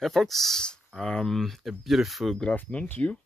Hey folks, um, a beautiful good afternoon to you.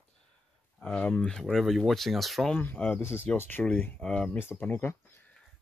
Um, wherever you're watching us from, uh, this is yours truly, uh, Mr. Panuka.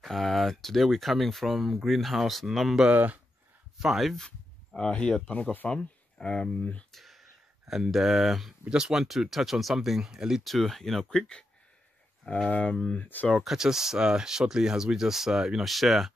Uh, today we're coming from greenhouse number five uh, here at Panuka Farm. Um, and uh, we just want to touch on something a little, you know, quick. Um, so catch us uh, shortly as we just, you know, share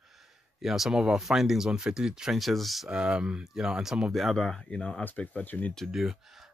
you know some of our findings on fertility trenches um, you know and some of the other you know aspects that you need to do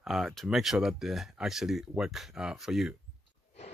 uh, to make sure that they actually work uh, for you.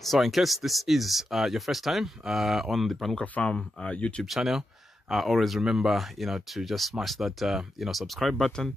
So in case this is uh, your first time uh, on the panuka farm uh, youtube channel uh, always remember you know to just smash that you know subscribe button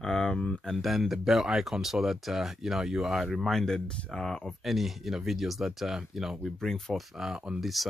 um, and then the bell icon so that you know you are reminded of any you know videos that you know we bring forth on this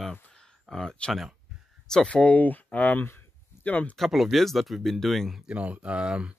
channel so for um, you know a couple of years that we've been doing you know um,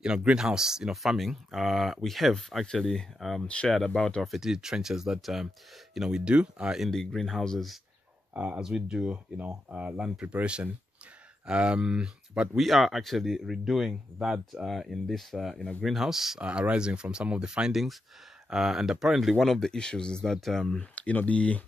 you know greenhouse you know farming uh, we have actually um, shared about our fertility trenches that um, you know we do uh, in the greenhouses uh, as we do you know uh, land preparation. Um, but we are actually redoing that uh, in this uh, you know greenhouse arising from some of the findings. And apparently one of the issues is that um, you know the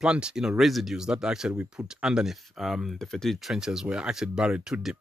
plant you know residues that actually we put underneath um, the fertility trenches were actually buried too deep.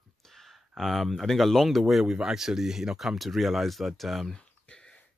Um, I think along the way we've actually you know come to realize that um,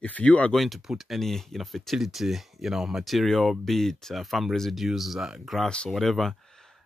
if you are going to put any you know fertility you know material, be it uh, farm residues, uh, grass or whatever,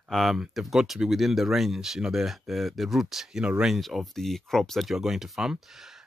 um, they've got to be within the range, you know, the the the root you know range of the crops that you are going to farm.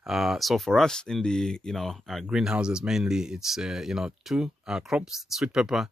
Uh, so for us in the you know uh, greenhouses mainly, it's uh, you know two uh, crops: sweet pepper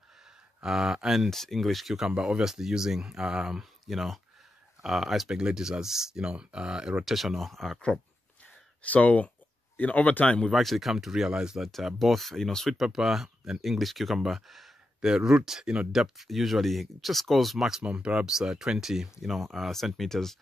uh, and English cucumber, obviously using, um, you know, uh, iceberg lettuce as, you know, uh, a rotational uh, crop. So, you know, over time, we've actually come to realize that uh, both, you know, sweet pepper and English cucumber, the root, you know, depth usually just goes maximum, perhaps uh, 20, you know, centimeters.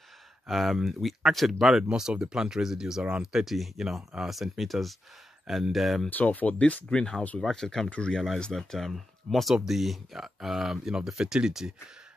Um, we actually buried most of the plant residues around 30, you know, centimeters. And um, so for this greenhouse, we've actually come to realize that um, most of the uh, um, you know the fertility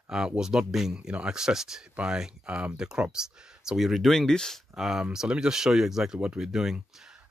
uh, was not being you know accessed by um, the crops. So we're redoing this. Um, so let me just show you exactly what we're doing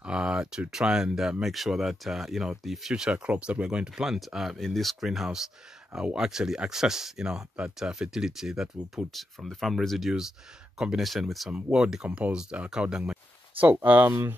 uh, to try and uh, make sure that uh, you know the future crops that we're going to plant uh, in this greenhouse will actually access you know that fertility that we'll put from the farm residues combination with some well decomposed cow dung. So um,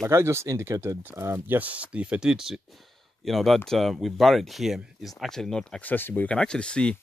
like I just indicated, um, yes, the fertility you know, that uh, we buried here is actually not accessible. You can actually see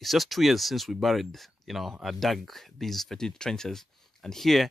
it's just two years since we buried, you know, uh, dug these fertility trenches. And here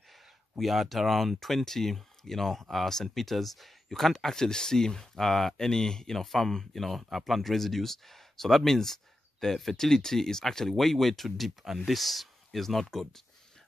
we are at around 20, you know, uh, centimeters. You can't actually see uh, any, you know, farm, you know, uh, plant residues. So that means the fertility is actually way, way too deep. And this is not good.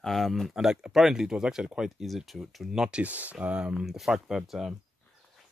Um, and apparently it was actually quite easy to, to notice um, the fact that um,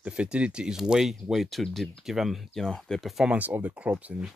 the fertility is way way too deep given you know the performance of the crops in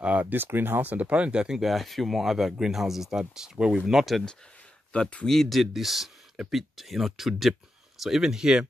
uh, this greenhouse. And apparently i think there are a few more other greenhouses that where we've noted that we did this a bit you know too deep. So even here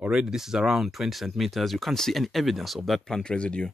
already this is around 20 centimeters. You can't see any evidence of that plant residue.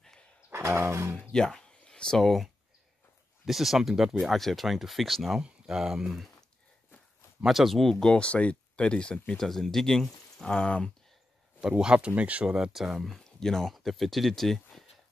Um, yeah. So this is something that we're actually trying to fix now. Um, much as we'll go say 30 centimeters in digging um, but we'll have to make sure that um, you know the fertility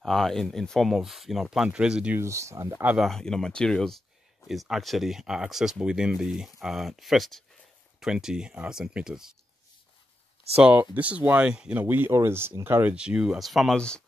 uh, in in form of you know plant residues and other you know materials is actually uh, accessible within the uh, first 20 uh, centimeters. So this is why you know we always encourage you as farmers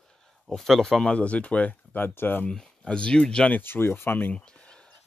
or fellow farmers, as it were, that um, as you journey through your farming,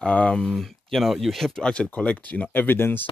um, you know you have to actually collect you know evidence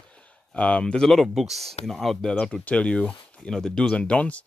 um, there's a lot of books, you know, out there that will tell you, you know, the do's and don'ts.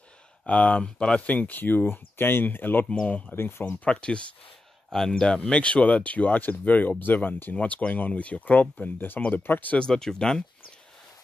Um, but I think you gain a lot more, I think, from practice and uh, make sure that you're actually very observant in what's going on with your crop and some of the practices that you've done.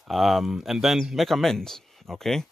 Um, and then make amends. Okay.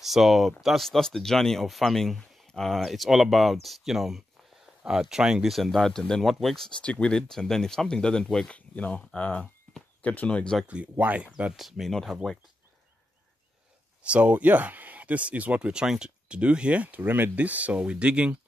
So that's, that's the journey of farming. Uh, it's all about, you know, uh, trying this and that. And then what works, stick with it. And then if something doesn't work, you know, uh, get to know exactly why that may not have worked. So yeah, this is what we're trying to, to do here to remedy this. So we're digging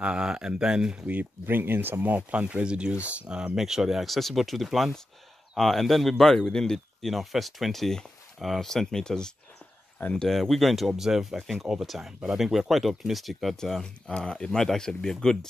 uh, and then we bring in some more plant residues, uh, make sure they're accessible to the plants. Uh, and then we bury within the you know first 20 uh, centimeters, and uh, we're going to observe, I think, over time. But I think we're quite optimistic that uh, uh, it might actually be a good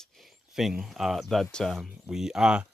thing uh, that um, we are,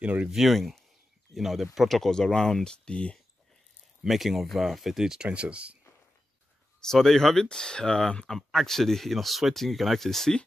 you know, reviewing, you know, the protocols around the making of uh, fertility trenches. So there you have it. Uh, I'm actually, you know, sweating. You can actually see.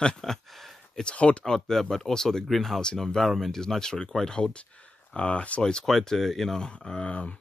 it's hot out there, but also the greenhouse, you know, environment is naturally quite hot. So it's quite, you know, um,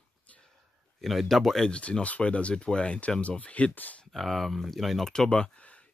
you know, a double-edged, you know, sword as it were in terms of heat. Um, you know, in October,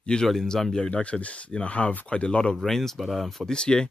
usually in Zambia, you'd actually, you know, have quite a lot of rains, but um, for this year,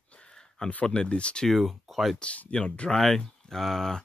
unfortunately, it's still quite, you know, dry. Uh,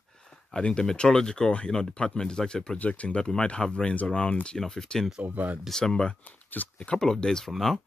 I think the meteorological, you know, department is actually projecting that we might have rains around, you know, 15th of uh, December, just a couple of days from now.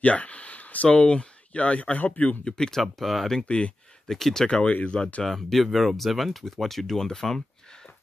Yeah. So yeah, I, I hope you you picked up. Uh, I think the the key takeaway is that uh, be very observant with what you do on the farm.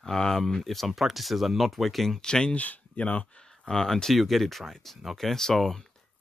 Um, if some practices are not working, change. You know, uh, until you get it right. Okay. So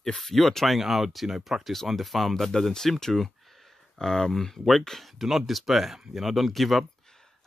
if you are trying out, you know, practice on the farm that doesn't seem to um, work, do not despair. You know, don't give up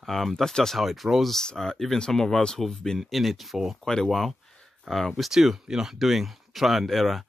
um, that's just how it rolls. Uh, even some of us who've been in it for quite a while, uh, we're still, you know, doing try and error.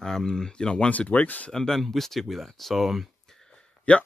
Um, you know, once it works, and then we stick with that. So, yeah,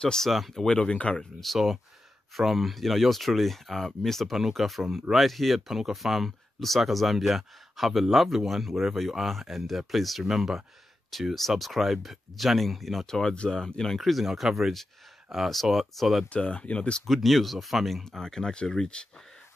just uh, a word of encouragement. So, from you know yours truly, uh, Mr. Panuka from right here at Panuka Farm, Lusaka, Zambia. Have a lovely one wherever you are, and uh, please remember to subscribe, journeying you know towards uh, you know increasing our coverage uh, so so that uh, you know this good news of farming uh, can actually reach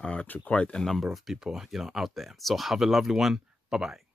uh, to quite a number of people you know out there. So have a lovely one. Bye bye.